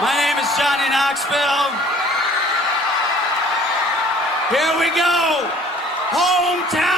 My name is Johnny Knoxville. Here we go. Hometown.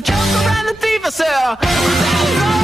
a joke around the fever cell.